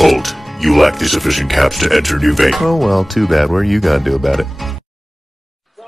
Holt, You lack the sufficient caps to enter New Vegas. Oh well, too bad. What are you gonna do about it?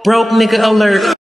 Broke nigga alert.